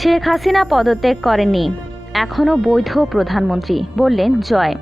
শেখ হাসিনা পদত্যাগ করেননি। এখনও বৈধ প্রধানমন্ত্রী, বললেন জয়।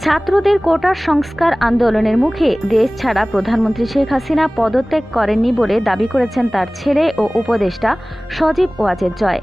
ছাত্রদের কোটার সংস্কার আন্দোলনের মুখে দেশ ছাড়া প্রধানমন্ত্রী শেখ হাসিনা পদত্যাগ করেননি বলে দাবি করেছেন তার ছেলে ও উপদেষ্টা সজীব ওয়াজেদ জয়।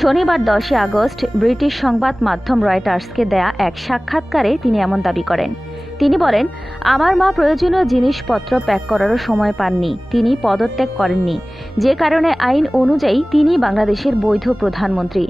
শনিবার দশই আগস্ট ব্রিটিশ সংবাদ মাধ্যম রয়টার্সকে দেয়া এক সাক্ষাৎকারে তিনি এমন দাবি করেন। তিনি বলেন, আমার মা প্রয়োজনীয় জিনিসপত্র প্যাক করারও সময় পাননি। তিনি পদত্যাগ করেননি। যে কারণে আইন অনুযায়ী তিনি বাংলাদেশের বৈধ প্রধানমন্ত্রী।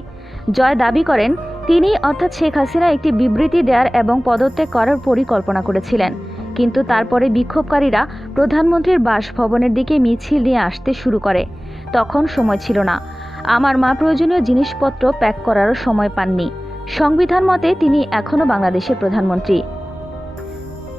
জয় দাবি করেন, তিনি অর্থাৎ শেখ হাসিনা একটি বিবৃতি দেওয়ার এবং পদত্যাগ করার পরিকল্পনা করেছিলেন। কিন্তু তারপরে বিক্ষোভকারীরা প্রধানমন্ত্রীর বাসভবনের দিকে মিছিল নিয়ে আসতে শুরু করে। তখন সময় ছিল না। আমার মা প্রয়োজনীয় জিনিসপত্র প্যাক করারও সময় পাননি। সংবিধান মতে তিনি এখনও বাংলাদেশের প্রধানমন্ত্রী।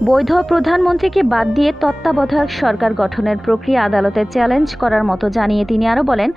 বৈধ প্রধানমন্ত্রীকে বাদ দিয়ে তত্ত্বাবধায়ক সরকার গঠনের প্রক্রিয়া আদালতে চ্যালেঞ্জ করার মতো জানিয়ে তিনি আরও বলেন,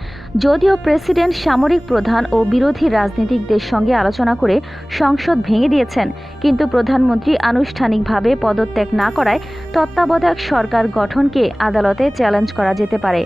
যদিও প্রেসিডেন্ট, সামরিক প্রধান ও বিরোধী রাজনীতিকদের সঙ্গে আলোচনা করে সংসদ ভেঙে দিয়েছেন, কিন্তু প্রধানমন্ত্রী আনুষ্ঠানিকভাবে পদত্যাগ না করায় তত্ত্বাবধায়ক সরকার গঠনকে আদালতে চ্যালেঞ্জ করা যেতে পারে।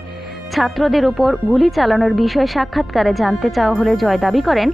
ছাত্রদের উপর গুলি চালানোর বিষয়ে সাক্ষাৎকারে জানতে চাওয়া হলে জয় দাবি করেন,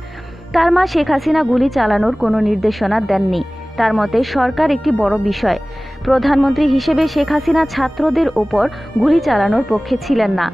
তার মা শেখ হাসিনা গুলি চালানোর কোনো নির্দেশনা দেননি। তার মতে সরকার একটি বড় বিষয়। প্রধানমন্ত্রী হিসেবে শেখ হাসিনা ছাত্রদের ওপর গুলি চালানোর পক্ষে ছিলেন না।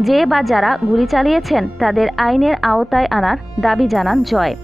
যে বা যারা গুলি চালিয়েছেন, তাদের আইনের আওতায় আনার দাবি জানান জয়।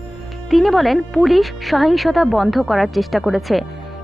তিনি বলেন, পুলিশ সহিংসতা বন্ধ করার চেষ্টা করেছে,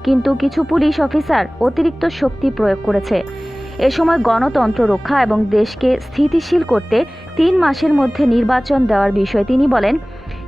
কিন্তু কিছু পুলিশ অফিসার অতিরিক্ত শক্তি প্রয়োগ করেছে। এ সময় গণতন্ত্র রক্ষা এবং দেশকে স্থিতিশীল করতে তিন মাসের মধ্যে নির্বাচন দেওয়ার বিষয়ে তিনি বলেন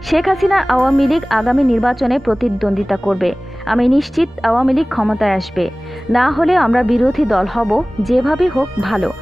শেখ হাসিনা আওয়ামী লীগ আগামী নির্বাচনে প্রতিদ্বন্দ্বিতা করবে। আমি নিশ্চিত আওয়ামী লীগ ক্ষমতায় আসবে। না হলে আমরা বিরোধী দল হব যেভাবে হোক ভালো।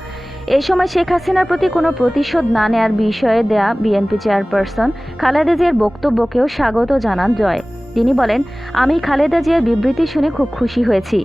এ সময় শেখ হাসিনার প্রতি কোনো প্রতিশোধ না নেয়ার বিষয়ে দেয়া বিএনপি চেয়ারপারসন খালেদা জিয়ার বক্তব্যকেও স্বাগত জানান জয়। তিনি বলেন, আমি খালেদা জিয়ার বিবৃতি শুনে খুব খুশি হয়েছি।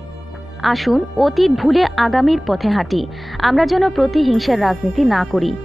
আসুন, অতীত ভুলে আগামীর পথে হাঁটি। আমরা যেন প্রতিহিংসার রাজনীতি না করি।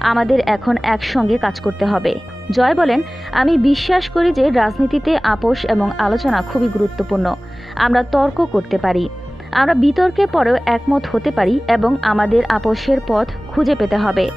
আমাদের এখন একসঙ্গে কাজ করতে হবে। জয় বলেন, আমি বিশ্বাস করি যে রাজনীতিতে আপোষ এবং আলোচনা খুবই গুরুত্বপূর্ণ। আমরা তর্ক করতে পারি। আমরা বিতর্কের পরেও একমত হতে পারি এবং আমাদের আপোষের পথ খুঁজে পেতে হবে।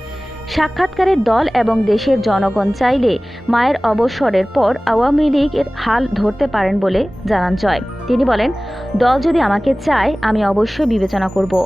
সাক্ষাৎকারের দল এবং দেশের জনগণ চাইলে মায়ের অবসরের পর আওয়ামী লীগের হাল ধরতে পারেন বলে জানান জয়। তিনি বলেন, দল যদি আমাকে চায়, আমি অবশ্যই বিবেচনা করব।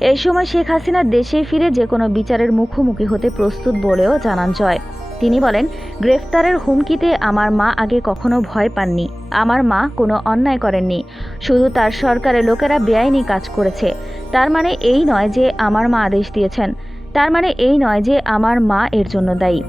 এই সময় শেখ হাসিনা দেশে ফিরে যে কোনো বিচারের মুখোমুখি হতে প্রস্তুত বলেও জানান জয়। তিনি বলেন, গ্রেফতারের হুমকিতে আমার মা আগে কখনো ভয় পাননি। আমার মা কোনো অন্যায় করেননি। শুধু তার সরকারের লোকেরা বেআইনি কাজ করেছে। তার মানে এই নয় যে আমার মা আদেশ দিয়েছেন। তার মানে এই নয় যে আমার মা এর জন্য দায়ী।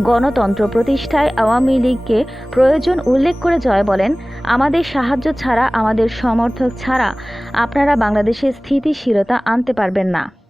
গণতন্ত্র প্রতিষ্ঠায় আওয়ামী লীগকে প্রয়োজন উল্লেখ করে জয় বলেন, আমাদের সাহায্য ছাড়া, আমাদের সমর্থক ছাড়া আপনারা বাংলাদেশে স্থিতিশীলতা আনতে পারবেন না।